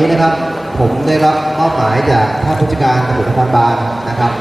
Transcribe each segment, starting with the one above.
นี้นะครับ ผมได้รับมอบหมายจากท่านผู้จัดการตำรวจนครบาลนะครับ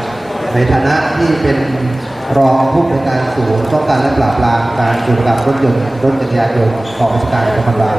ในฐานะที่เป็นรองผู้ในการศูนย์ป้องกันและปราบปรามการจุลกรรมรถยนต์รถจักรยานยนต์ของราชการนครบาล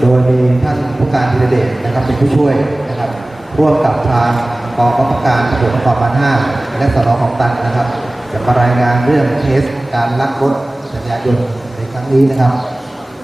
โดยมีท่านผู้การธีรเดชนะครับเป็นผู้ช่วยนะครับร่วมกับทางกองบังคับการตำรวจนครบาล5และสนของตันนะครับจะมารายงานเรื่องเคสการลักรถจักรยานยนต์ในครั้งนี้นะครับ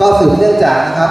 ก็สืบเนื่องจากนะครับ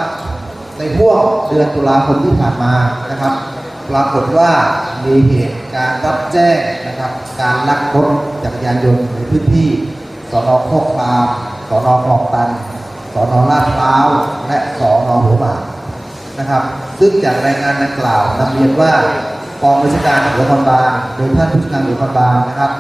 ในห่วงเดือนตุลาคมที่ผ่านมานะครับ ปรากฏว่ามีเหตุการรับแจ้งนะครับ การลักรถจักรยานยนต์ในพื้นที่สอนอโคกครามสอนอคลองตันสอนอลาดพร้าวและสอนอหัวหมากนะครับ ซึ่งจากรายงานดังกล่าวนำเรียนว่ากองบัญชาการตำรวจนครบาลโดยท่านผู้จัดการตำรวจนครบาลนะครับ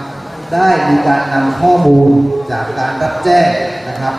ได้มีการนำข้อมูลจากการรับแจ้งนะครับ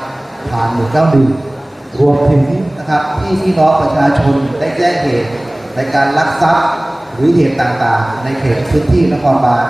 ผ่าน191 รวมถึงนะครับที่พี่น้องประชาชนได้แจ้งเหตุในการลักทรัพย์หรือเหตุต่างๆ ในเขตพื้นที่นครบาล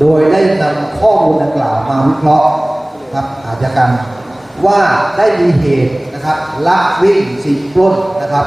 โดยได้นำข้อมูลดังกล่าวมาวิเคราะห์ครับอาชญากรรมว่าได้มีเหตุนะครับลักวิ่งชิงปล้นนะครับ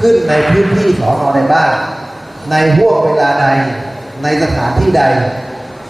ขึ้นในพื้นที่สอนอในบ้าน ในห่วงเวลาใดในสถานที่ใด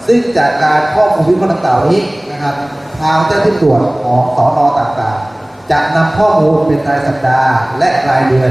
ซึ่งจากการข้อมูลวิเคราะห์ต่างๆนี้นะครับ ทางเจ้าหน้าที่ตรวจของสอนอต่างๆ จะนำข้อมูลเป็นรายสัปดาห์ และรายเดือน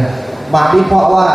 มาวิเคราะห์ว่า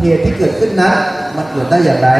เหตุที่เกิดขึ้นนั้นมันเกิดได้อย่างไร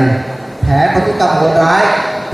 แผนพฤติกรรมคนร้าย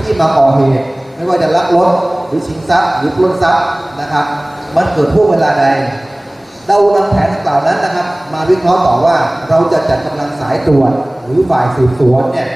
ที่มาก่อเหตุ ไม่ว่าจะลักรถหรือชิงทรัพย์หรือปล้นทรัพย์นะครับ มันเกิดช่วงเวลาใดเรานำแผนดังกล่าวนั้นนะครับ มาวิเคราะห์ต่อว่าเราจะจัดกำลังสายตรวจหรือฝ่ายสืบสวนเนี่ย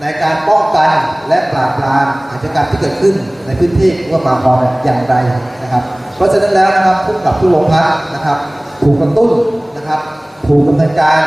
ในการป้องกันและปราบปรามอาชญากรรมที่เกิดขึ้นในพื้นที่ว่ามาพออย่างไรนะครับ เพราะฉะนั้นแล้วนะครับผู้กับผู้โรงพักนะครับถูกกระตุ้นนะครับถูกดำเนินการ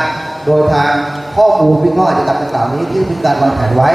โดยทางข้อมูลวิเคราะห์อาชญากรรมดังกล่าวนี้ที่มีการวางแผนไว้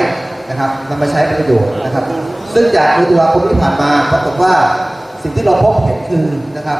นะครับนำมาใช้เป็นประโยชน์นะครับ ซึ่งจากเดือนตุลาคมที่ผ่านมาปรากฏว่าสิ่งที่เราพบเห็นคือนะครับ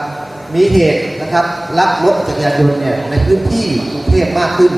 มีเหตุนะครับลักรถจักรยานยนต์เนี่ยในพื้นที่กรุงเทพมากขึ้น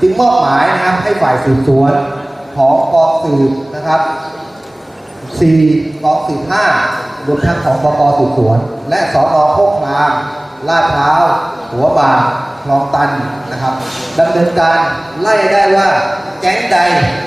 จึงมอบหมายนะครับให้ฝ่ายสืบสวนของกองสืบนะครับ4กองสืบ5 รวมทั้งของบกสืบสวน และสอนอโคกครามลาดพร้าว หัวบางคลองตันนะครับดำเนินการไล่ได้ว่าแก๊งใด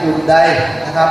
กลุ่มใดนะครับ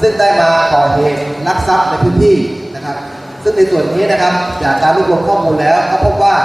ซึ่งได้มาก่อเหตุลักทรัพย์ในพื้นที่นะครับ ซึ่งในส่วนนี้นะครับ จากการรวบรวมข้อมูลแล้วก็พบว่า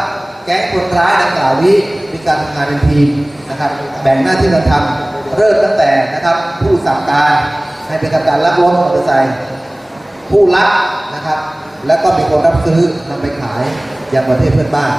แก๊งคนร้ายดังกล่าวนี้มีการทำงานเป็นทีมนะครับ แบ่งหน้าที่กันทำเริ่มตั้งแต่นะครับ ผู้สั่งการให้เป็นการลักรถมอเตอร์ไซค์ผู้รับนะครับ แล้วก็มีคนรับซื้อนำไปขายอย่างประเทศเพื่อนบ้าน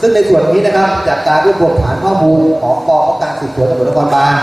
ซึ่งในส่วนนี้นะครับจากการรวบรวมฐานข้อมูลของกองบังคับการสืบสวนตำรวจนครบาล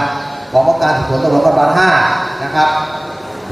กองบังคับการสืบสวนตำรวจนครบาล5นะครับ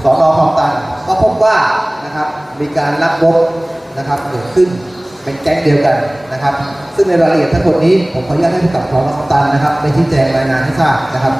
สอนอคลองตันก็พบว่านะครับมีการลักรถนะครับเกิดขึ้นเป็นแก๊งเดียวกันนะครับ ซึ่งในรายละเอียดทั้งหมดนี้ผมขออนุญาตให้ผู้กับสอนอคลองตันนะครับได้ชี้แจงรายงานให้ทราบนะครับ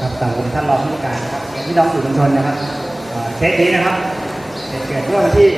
ครับต่างผมท่านรองผู้การครับพี่น้องสื่อมวลชนนะครับเอ่อเคสนี้นะครับ เกิดเมื่อวันที่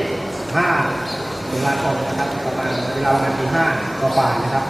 5 ตุลาคมนะครับ ประมาณเวลาประมาณตี5กว่าๆนะครับ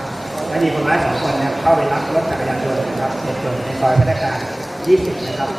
และมีคนร้ายสองคนเนี่ยเข้าไปรับรถจักรยานยนต์นะครับเหตุเกิดในซอยพัฒนาการ 20 นะครับ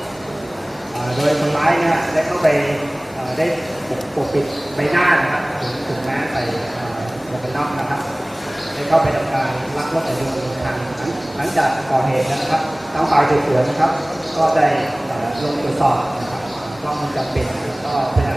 โดยคนร้ายเนี่ยได้เข้าไปได้ปกปิดใบหน้านะครับถึงถึงแม้ใส่เอ่อหมวกกันน็อกนะครับได้เข้าไปทำการลักรถจักรยานยนต์ทางหลังจากก่อเหตุนะครับทางฝ่ายสืบสวนนะครับ ก็ได้ลงตรวจสอบนะครับกล้องวงจรปิดก็เป็น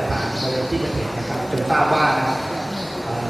หลักฐานบริเวณที่เกิดเหตุนะครับจนทราบว่านะครับ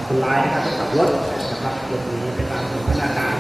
คนร้ายนะครับได้ขับรถนะครับหลบหนีไปตามถนนพนาการ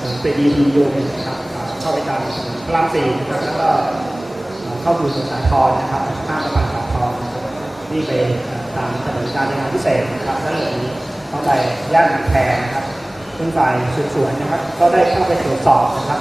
ถนนเปรีดีโยมนะครับเข้าไปตามถนนพระรามสี่นะครับแล้วก็เข้าสู่สวนสาทรนะครับข้ามสะพานสาทรนะครับนี่ไปตามถนนการจราจรพิเศษนะครับแล้วหลบหนีเข้าไปย่านหนังแคนะครับซึ่งฝ่ายสืบสวนนะครับ ก็ได้เข้าไปตรวจสอบนะครับ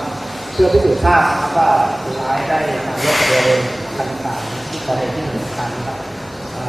เพื่อพิสูจน์ทราบนะครับว่าคนร้ายได้นำรถจักรยานยนต์คันต่างที่ก่อเหตุที่หนึ่งคันนะครับ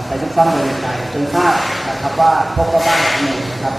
ไปซ่อมๆโดยในใจจนทราบนะครับว่าพบว่าบ้านหลังหนึ่งนะครับ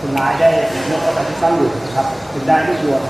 คนร้ายได้นำรถเข้าไปที่ซ่อมอยู่นะครับจึงได้รวบรวม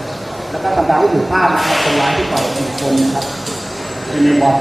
แล้วก็ทำการพิสูจน์ทราบนะครับคนร้ายที่ก่อเหตุหนึ่งคนนะครับเป็นในบอล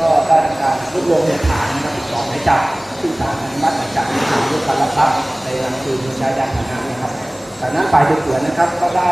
ก็ได้ทำการรวบรวมหลักฐานนะครับติดต่อหมายจับซึ่งศาลอนุมัติหมายจับในฐานร่วมกันลักทรัพย์ในรังคืนโดยใช้ยานพาหนะนะครับจากนั้นฝ่ายสืบสวนนะครับ ก็ได้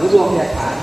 รวบรวมพยานฐาน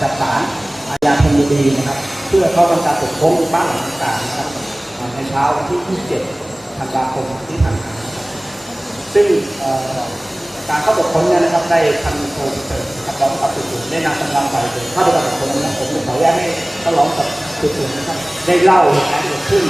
จากศาลอาญาธนบุรีนะครับ เพื่อเข้าทำการตรวจค้นบ้านหลังต่างๆนะครับ ในเช้าวันที่ 27 ธันวาคมที่ผ่านมาซึ่งการเข้าตรวจค้นเนี่ยนะครับได้พันโทเสริมกับร้องกับสืบสวนได้นำกำลังไปเข้าไปตรวจค้นนะผมขออนุญาตให้ท่านร้องกับสืบสวนนะครับได้เล่าเหตุการณ์ที่เกิดขึ้น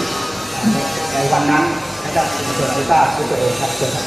ในวันนั้นให้กับสืบสวนได้ทราบด้วยตัวเองครับเชิญครับ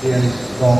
เรียนรอง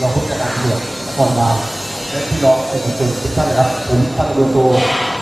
รองผู้จัดการตำรวจนครบาล และพี่น้องประชาชนทุกท่านนะครับผมพันตำรวจโท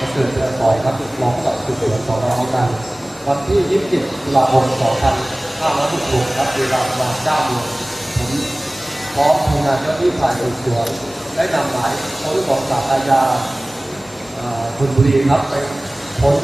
ประเสริฐเจริญซอยครับรองผู้กับสืบสวนสอนอของการวันที่ 27ตุลาคม2566ครับเวลาประมาณ9โมงผมพร้อมทำงานเจ้าที่ฝ่ายสืบสวนได้นำหมายค้นของศาลอาญาธนบุรีครับไปค้น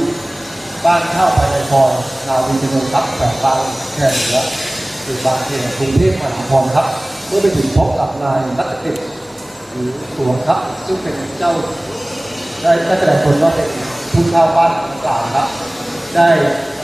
บ้านเช่าภายในซอยนาวีจำนวนครับแปดบางแค่เหนือคือบางเขนกรุงเทพมหานครครับ เมื่อไปถึงพบกับนายรัตติด หรือสวงครับ ซึ่งเป็นเจ้า ได้ได้แสดงตนว่าเป็นผู้เช่าบ้านกล่าวครับ ได้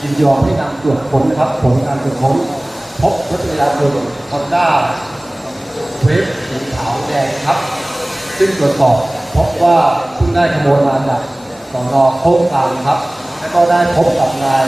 ยินยอมให้นำตรวจค้นนะครับ ผลการตรวจค้นพบรถจักรยานยนต์ฮอนด้าเวฟสีขาวแดงครับ ซึ่งตรวจสอบพบว่าเพิ่งได้ขโมยมาจากสอนอโคกคามครับ แล้วก็ได้พบกับนาย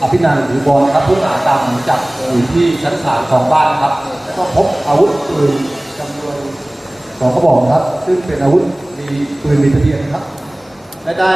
อภินันหรือบอลครับผู้ต้องหาตามจับอยู่ที่ชั้นศาลของบ้านครับ แล้วก็พบอาวุธปืน สองกระบอกครับ ซึ่งเป็นอาวุธมีปืนมีทะเบียนครับ และได้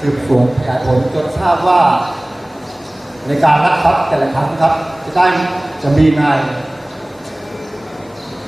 สืบสวนขยายผลจนทราบว่า ในการลักทรัพย์แต่ละครั้งครับ จะได้จะมีนาย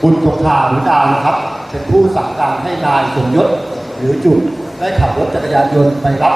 บุญสงคาหรือดาวนะครับ เป็นผู้สั่งการให้นายสมยศหรือจุดได้ขับรถจักรยานยนต์ไปรับ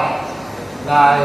นาย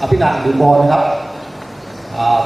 อภินันหรือบอลนะครับ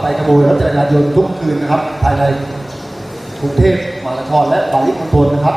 ไปขโมยรถจักรยานยนต์ทุกคืนนะครับ ภายใน กรุงเทพมหานครและปริมณฑลนะครับ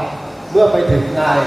เมื่อไปถึงนาย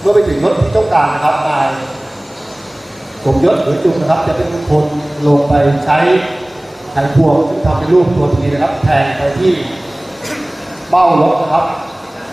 เมื่อไปถึงรถที่ต้องการนะครับนายสมยศหรือจุกนะครับ จะเป็นคนลงไปใช้ไขควงซึ่งทำเป็นรูปตัวทีนะครับแทงไปที่เบ้ารถนะครับ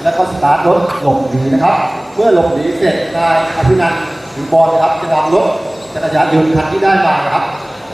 แล้วก็สตาร์ทรถหลบหนีนะครับ เมื่อหลบหนีเสร็จนายอภินันท์หรือบอลนะครับจะนำรถจักรยานยนต์คันที่ได้มานะครับ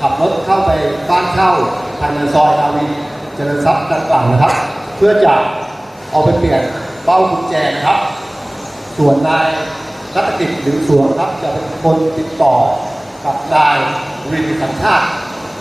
ขับรถเข้าไปบ้านเช่าภายในซอยนาวีเจริญทรัพย์ดังกล่าวนะครับ เพื่อจะเอาไปเปลี่ยนเบ้ากุญแจนะครับ ส่วนนายรัตติดหรือสวงครับ จะเป็นคนติดต่อกับนายรินสัญชาติ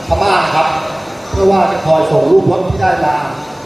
พม่าครับ เพื่อว่าจะคอยส่งรูปรถที่ได้มา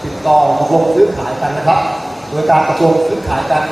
ติดต่อตกลงซื้อขายกันนะครับ โดยการตกลงซื้อขายกัน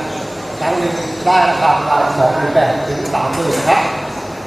ครั้งหนึ่งได้ราคาประมาณสองหมื่นแปดถึงสามหมื่นครับ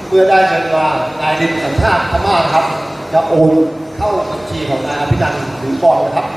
เมื่อได้เงินมานายรินสัญชาติพม่าครับ จะโอนเข้าบัญชีของนายอภินันท์หรือบอลนะครับ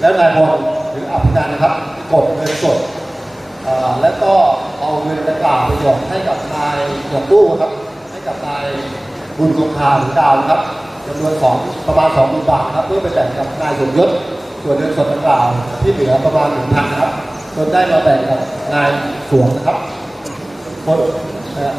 แล้วนายบอลหรืออภินันนะครับกดเงินสดและก็เอาเงินดังกล่าวไปหยอดให้กับนายหยอดตู้ครับ ให้กับนายบุญสงคราหรือดาวครับจำนวนสองประมาณสองหมื่นบาทครับเพื่อไปแบ่งกับนายสมยศส่วนเงินสดดังกล่าวที่เหลือประมาณหนึ่งพันครับจนได้มาแบ่งกับนายสวงนะครับคนเอ่อ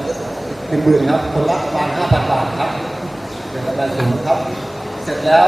หนึ่งหมื่นครับคนละประมาณห้าพันบาทครับแบ่งกับนายสวงครับ เสร็จแล้ว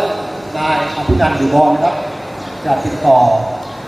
นายอภินันท์หรือบอลนะครับ จะติดต่อ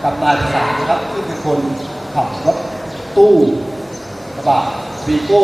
กับนายประสานนะครับ ซึ่งเป็นคนขับรถตู้กระบะวีโก้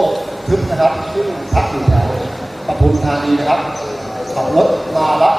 ทึบนะครับ ซึ่งพักอยู่แถวปทุมธานีนะครับขับรถมารับ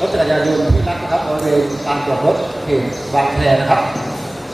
รถจักรยานยนต์ที่นักนะครับบริเวณลานจอดรถเขตบางแคนะครับ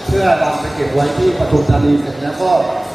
เพื่อนำไปเก็บไว้ที่ปทุมธานีเสร็จแล้วก็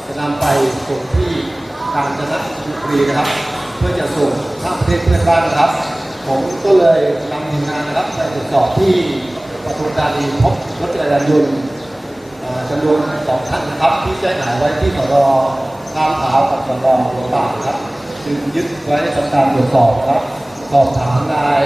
จะนำไปส่งที่กาญจนบุรีนะครับ เพื่อจะส่งข้ามประเทศเพื่อนบ้านนะครับ ผมก็เลยนำทีมงานนะครับไปตรวจสอบที่ ปทุมธานีพบรถจักรยานยนต์จำนวนสองคันนะครับ ที่แจ้งหายไว้ที่สนข้ามขาวกับสนหัวป่ากครับจึงยึดไว้ทำการตรวจสอบครับ สอบถามนาย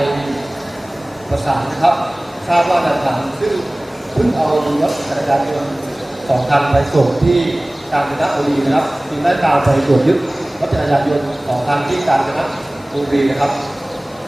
ประสานนะครับทราบว่านายประสานซึ่งเพิ่งเอารถจักรยานยนต์สองคันไปส่งที่กาญจนบุรีนะครับจึงได้ตามไปตรวจยึดรถจักรยานยนต์สองคันที่กาญจนบุรีนะครับ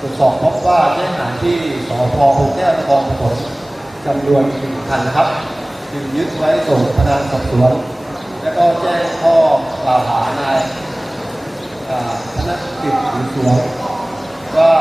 ตรวจสอบพบว่าแจ้งหายที่สพพงแก้วนครปฐม จำนวนหนึ่งคันนครับจึงยึดไว้ส่งพนักงานสอบสวน แล้วก็แจ้งข้อกล่าวหานายธนกิจหรือสวงว่า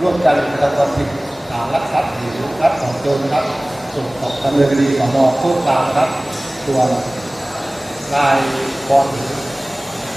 ร่วมกันกระทำความผิดฐานลักทรัพย์หรือรับของโจรครับส่งสอบดำเนินคดีสอนอโคกคามครับ ส่วนนายบอลหรือ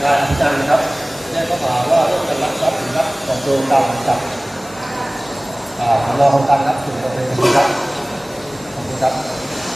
นายอภิจันทร์ครับแจ้งข้อหาว่าร่วมกันลักทรัพย์หรือรับของโจรตามจับอ่าสอนอของการรับส่วนดำเนินคดีครับ ครับ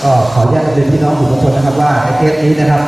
ก็ขออนุญาตเรียนพี่น้องสื่อมวลชนนะครับว่าในเคสนี้นะครับ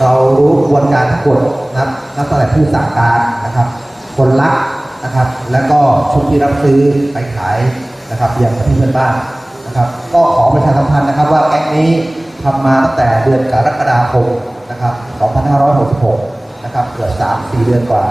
เรารู้กระบวนการทั้งหมดนะครับนับตั้งแต่ผู้สั่งการนะครับ คนรับนะครับ แล้วก็ชุดที่รับซื้อไปขายนะครับยังประเทศเพื่อนบ้านนะครับ ก็ขอประชาสัมพันธ์นะครับ ว่าแก๊งนี้ทำมาตั้งแต่เดือนกรกฎาคมนะครับ 2566 นะครับเกือบ3-4 เดือนกว่า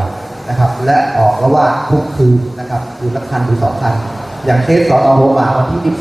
นะครับ และออกระหว่างทุกคืนนะครับคืนละคันหรือสองคัน อย่างเคสสอนอโรมาวันที่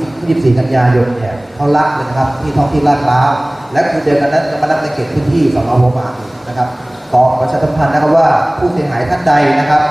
24 24 กันยายนเนี่ยเขาลักเลยนะครับที่ท้องที่ลาดพร้าวและคือเดือนกันนั้นจะมาลักในเขตพื้นที่สอนอโรมาอีกนะครับขอประชาสัมพันธ์นะครับว่าผู้เสียหายท่านใดนะครับ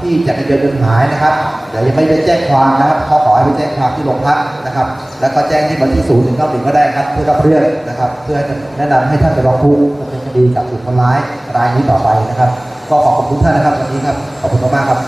ที่จักรยานยนต์หายนะครับแต่ยังไม่ได้แจ้งความนะครับเขาขอให้ไปแจ้งความที่โรงพักนะครับ แล้วก็แจ้งที่บัญชีศูนย์หนึ่งเก้าหนึ่งก็ได้ครับเพื่อรับเรื่องนะครับ เพื่อแนะนำให้ท่านไปร้องทุกข์ดำเนินคดีกับกลุ่มคนร้ายรายนี้ต่อไปนะครับ ก็ขอขอบคุณท่านนะครับวันนี้ครับขอบคุณมากๆครับ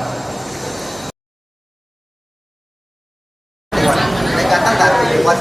ในการตั้งด่านเป็นวั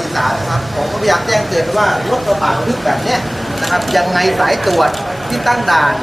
นที่สามนะครับผมก็พยายามแจ้งเตือนไปว่ารถกระบะทึกแบบเนี้ยนะครับยังไงสายตรวจที่ตั้งด่าน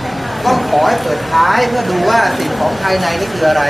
ต้องขอให้เปิดท้ายเพื่อดูว่าสิ่งของภายในนี่คืออะไร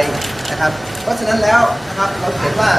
นะครับ เพราะฉะนั้นแล้วนะครับเราเห็นว่า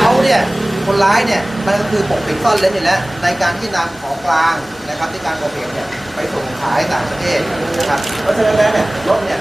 เขาเนี่ยคนร้ายเนี่ยมันก็คือปกปิดซ่อนเล้นอยู่แล้วในการที่นำของกลางนะครับที่การก่อเหตุเนี่ยไปส่งขายต่างประเทศนะครับ เพราะฉะนั้นแล้วเนี่ยรถเนี่ย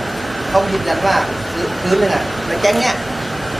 เขายืนยันว่าคืนคืนหนึงอะในแก๊งเนี่ย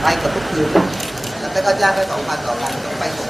ไปเกือบทุกคืน แล้วก็จ้างแค่สองพันต่อวันต้องไปส่ง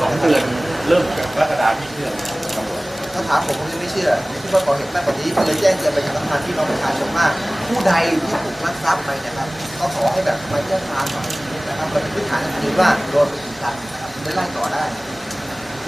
สองเดือนเริ่มจากกรกฎาที่เชื่อตำรวจถ้าถามผมผมยังไม่เชื่อที่ว่าก่อเหตุมากกว่านี้ก็เลยแจ้งเตือนไปยังสำคัญที่น้องประชาชนมาก ผู้ใดที่ถูกลักทรัพย์ไปเนะครับก็ขอให้แบบมาแจ้งความหน่อยนะครับก็เป็นพื้นฐานทันทีว่าโดนไปกี่ครั้งนะครับถึงได้ไล่ต่อได้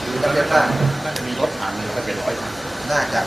หรือจำเป็นว่าน่าจะมีรถผ่านหนึ่งไปเป็นร้อยคันน่าจะ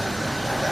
น่าจะ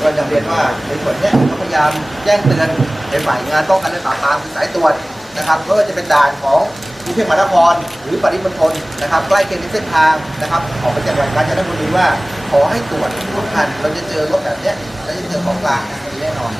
ก็ยังเรียนว่าในส่วนเนี้ยเขาพยายามแจ้งเตือนในฝ่ายงานป้องกันและปราบปรามคือสายตรวจ นะครับไม่ว่าจะเป็นด่านของกรุงเทพมหานครหรือปริมณฑลนะครับ ใกล้เคียงในเส้นทางนะครับออกไปจากจังหวัดกาญจนบุรีว่า ขอให้ตรวจทุกคันเราจะเจอรถแบบเนี้ยและจะเจอของกลางแน่นอน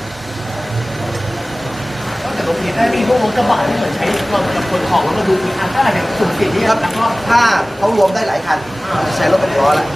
แต่ตรงนี้ได้มีพวกรถกระบะที่เหมือนใช้เราจะขนของแล้วมาดูมีอันเท่าไหร่เนี่ยสุ่มเสี่ยงที่จะลักลอบถ้าเขารวมได้หลายคันจะใช้รถกระบะแล้ว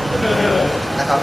นะครับ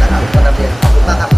นะครับก็นำเรียนขอบคุณมากครับ